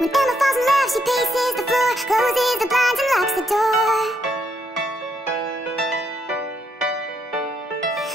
When Emma falls in love, she paces the floor, closes the blinds and locks the door.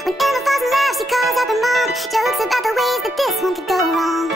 When Emma falls in love, she calls up her mom, jokes about the ways that this one could go wrong.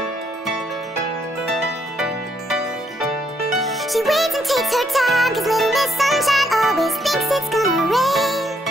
She waits and takes her time, cause little Miss Sunshine always thinks it's gonna rain.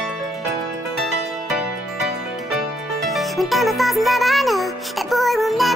When Emma falls in love, I know that boy will never.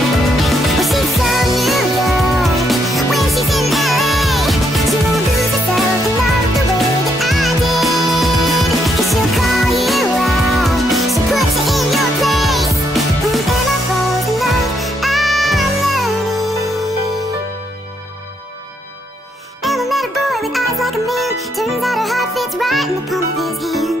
like a man. Turns out her heart fits right in the palm of his hand.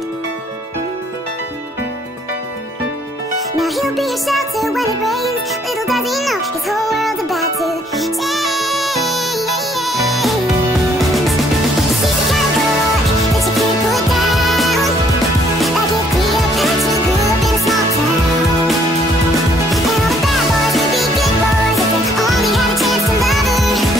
Now he'll be her shelter when it rains.